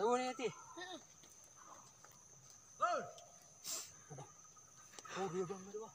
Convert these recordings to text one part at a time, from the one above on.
Ni nanti. Oh, dia bang ada.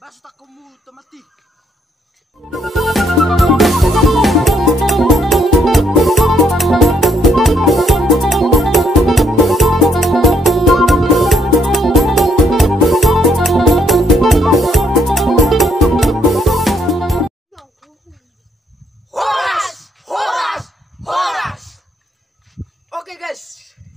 Bas tak kamu mati.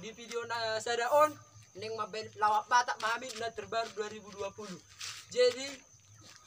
Di video na saya on neng mabel lawak batak mami na terbaru 2020. Jadi,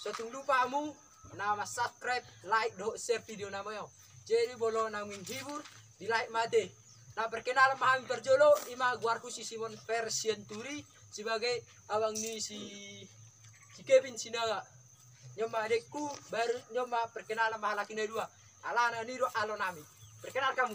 satu lupa kamu nama subscribe, like, do share video nama yo. Jadi bolo nang menghibur di like mate. Nah, perkenalan mahami perjolo ima guarku si Simon Versienturi sebagai abang ni si si Kevin Sinaga nyoma adekku baru nyoma perkenalan mahal laki dua alana niro alo nami perkenal kamu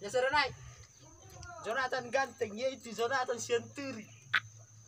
ya sudah naik Jonathan ganteng yaitu Jonathan Sianturi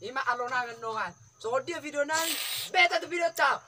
ima alo nami nongan. So dia video nami beta tu video cap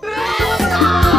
Alilik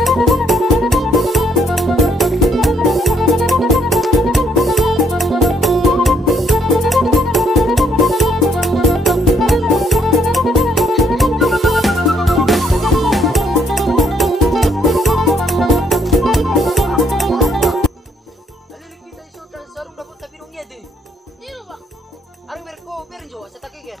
berin jo saya tak kaget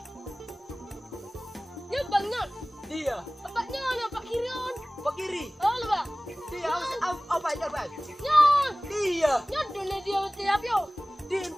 Ini bang nyon. dia Abang nyon pak kirion. pak kiri Oh lu bang. dia apa apa apa aja bang Nyon. dia Nyon dulu dia tiap yo. din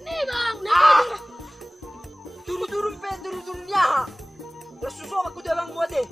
Nih bang. Nih Ah! bang. turun-turun pe turun-turunnya terus susu aku dia bang buat deh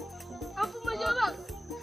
Apa mau jawab bang?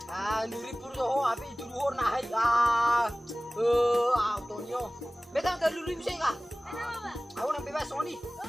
ah niri pur so api itu dua naik ah eh autonyo beta dari dulu bisa nggak Ada apa bang? aku nampi bas Sony Oh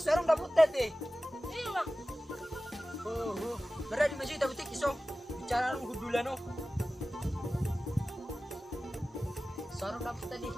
Kasarong dapat tete. Ini bang. Oh, oh. Di masjid dapat iso. Bicara nung gudulan no. Sarong dapat tadi.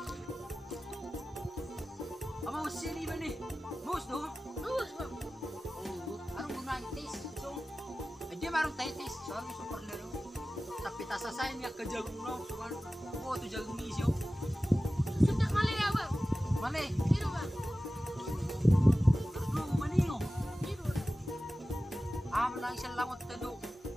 Ama usini ba ni? Mus no? Lurus bang. Oh, arong gunan tis. So, dia marong tayo tis. Sorry super lero. Tapi tasasayan niya ka jagung no. So, kan, oh, tu jagung ni siyo. Sudah malah ya bang. Mali. Ini bang.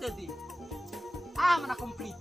Tadi. Ah, man complete.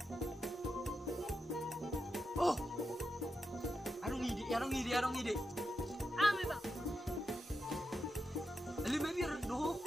Oh. Anong ide? Anong ide? Anong ide? Ame bang. Alim may bir do.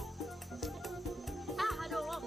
Ah aduh.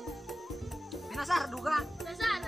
Pinasar do ka. Dasar.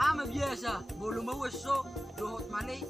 Ama biasa. Bolo mawaso. Dohot malay.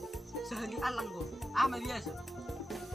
Sa hali alang ko. Ama.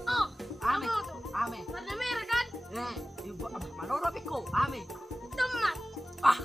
Oh. Ame. Tuh? Ame. Warna merah Eh, ibu malorapik ko. Ame. Tomat. Ah,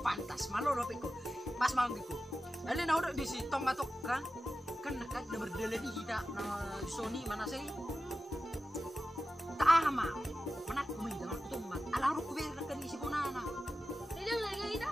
pantas malorapik ko. Pas malam ko. Alin na udah di si tomatok kan? Kan nakat na berdala di kita na Sony mana sih? Tama. Manak kumi dengan tomat. Alaro ko ber kan isi punana. Ini lagi kita.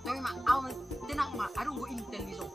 Tapi mak, aw tenang mak, aduh gue intel di so.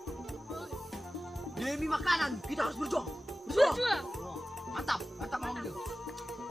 Demi makanan kita harus berjuang. Berjuang. Berjuang. Oh, mantap, mantap mau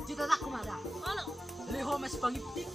Cita tak ke mana? Halo. Leho mas pangiptik.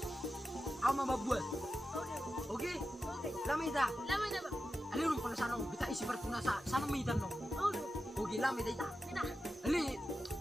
Aw mama buat. Oke. Oke? Oke. Lamay ta. Lama dah bang. Ali pala sana bita isi perpuna sa sana mitan no. Ulo. Oke lami ta ita. Kita. Ali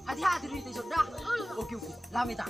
hati-hati dito sudah. Oke oke lami ta.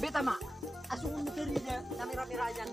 Beta ma, asung muteri dia kamera-kamera yan.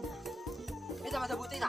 Beta mata buti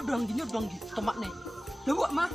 Nyodong gini, nyodong gini, tomat nih. Coba mah,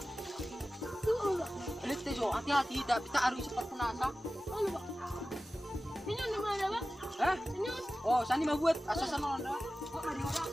Ulo bang. lihat tejo, hati-hati, dah kita harus cepat penasa. Ulo bang. Senyum di mana bang? Eh, Senyum. oh, sani mah buat asal sana onda. Kok mari orang?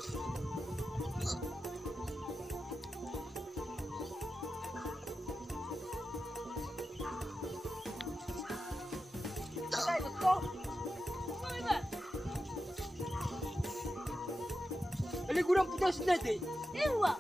Ali kurang putus dati. Iyo bang.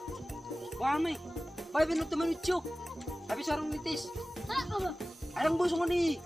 Wah, may. Bay binut teman lucu. Habis sarung nitis. Anong gusto mo ni?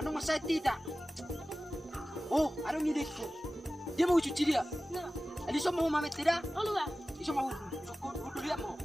Anong masaya tita? Oh, anong hindi ko? Dia mau cuci dia. Nah. Ali so mau mamet tidak? Ulo bang. Iso mau hudu dia mo.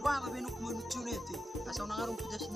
Wah, kabinok mo lucu nito. Asaw na ngarong putas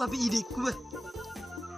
gabi ide ba?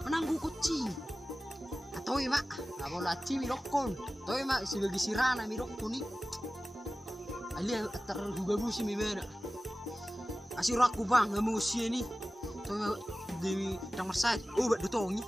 Menanggu kucing. Atau ya mak, mau laci mirokon. Atau ya mak, si bagi sirana mirokon nih. Ali tergugah si mimena. Asir aku bang, nggak mau usia nih. Atau ya di kamar saya. Oh, bak dotong nih.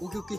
Oke oke.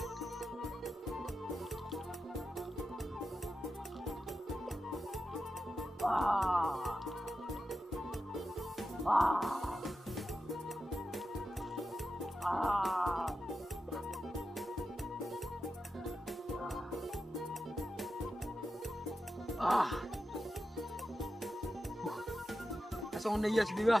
Asong na yes, di ba?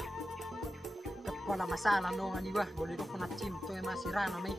Kapwa na masala no nga ni ba? Boleh ko na chim to yung masira na may.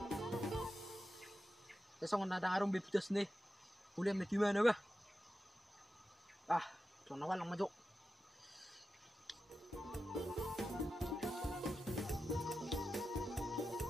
Asong na dangarong biputas ni. Uli may tima na ba? Ah, so na walang majok.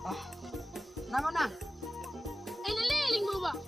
Ah, naman na. Ay naliling mo bang?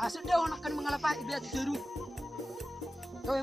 Aso daw anak kan mga lapa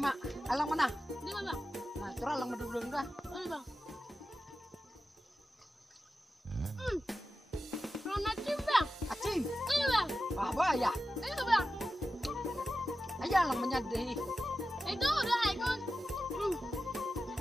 mak, alang mana? Di ba bang? Turang alang madulong ka. Ulo bang. Hmm. Ronaldin bang. Acing, Ulo bang. wah bahaya. Ulo bang. Ayan lang manyadi. Ito udah ay kon.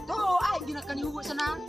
Tuh, ay iubo sana.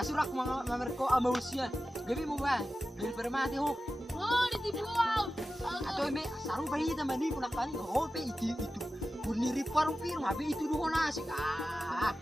Asurak mga mamerko amausia. Gabi mo ba? Gabi para mati ho. Oh, di tibuaw. Ato me saru bayi ta mani punak kali ho pe itu itu. Buniri parang pirong habi itu duho na ah.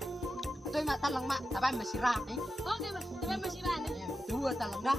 Ato ma talang ma tabay masira eh. Oke, Mas. Masih rana. Dua talang dah.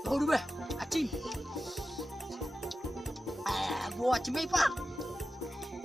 Tahu dulu acing. Eh, gua acing.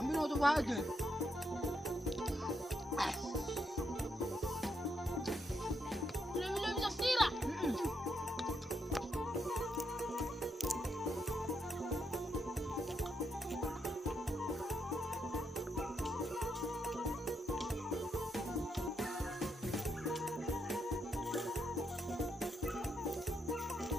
Kami mau coba aja.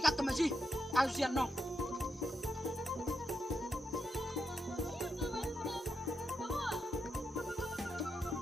Sikat teman sih. Siap no.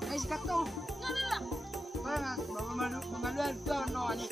Ayo sikat. Bawa malu mengaluan kau no ani.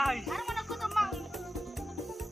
Ay, Ano man ako tamang?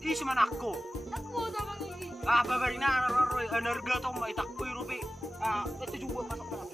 di si manakko. Naku, tamang ini. Ah, babari na araroy, energa to maitakboy rupi. Ah, ito manok na.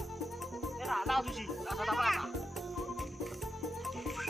Yan na, to si, nasa tapas ah.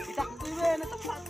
Itakboy we, natapat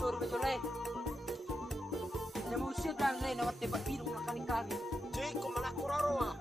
Ba jolay? Mo siya dan pilong na kaning kami. Jay, kumanakko raro ah.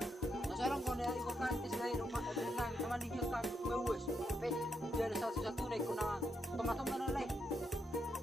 Nasarang ko na iko kantis lay no ma openan naman ligyan ka mewes. Pe dia ada satu satu lay ko na tomatom na lay.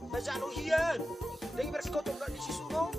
Masyado hiyan. Dahil bersko to ka di si Suno.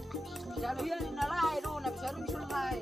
Jalo yan na lay do na bisaro misul lay.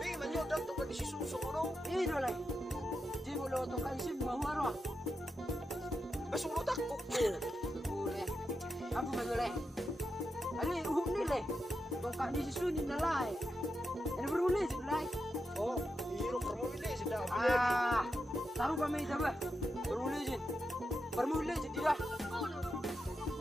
Di, manyodak to ka di si Suso no. Ini do lay. Jibo lo to kai sim mahuaro. Masulot ako ko. Jolay? Ali uhum ni lay. Tong ka di sisunin na lay. Ano berulih si lay? Oh, hiro permuli sedang. Ah, taruh pa may daba. Berulih sih. Bermulih jadi lah.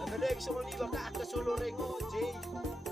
Nabalig sa mga ka at kasulo rin ko, Jay.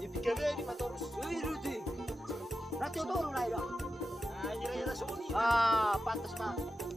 Ibigay di matoros. Uy, Rudy. Rati otoro lah ida. Ah, sa uni. Ah, pantas.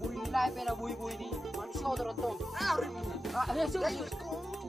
Bui nilai pena bui bui ni. Manusia tong. Ah, rin. Ah, sorry.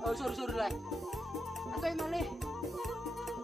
Oh, sorry sorry lah. Atau yang malih.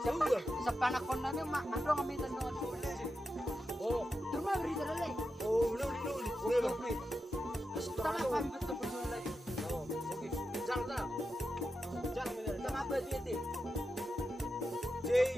Siapa? Udah. Anak kondanya mak mandong kami tandong. Oh, Rumah beri terlele. oh, uli, uli, uli. Uli, uli. Tanah kami betul betul lagi. Oh, oke. Jangan. Jangan, bener. Tanah apa dia tu? Jay,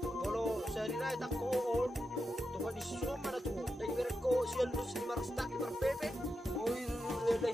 kalau sehari raya tak on, tunggu di susu mana tuh? Dari merek ko siya lulus lima ratus tak per pepe. Oh, lele.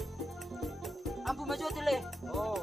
Ampu maju tu le. Oh,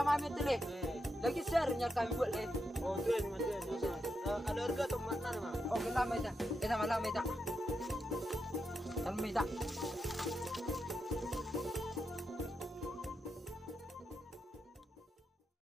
Okey le. Lama ambil tu le. Eh, Lagi share nya kami buat le. oh tuh ini mas tuh. Ada harga tuh mana nih mas? Okey lama ita. Ita malam ita. Lama ita.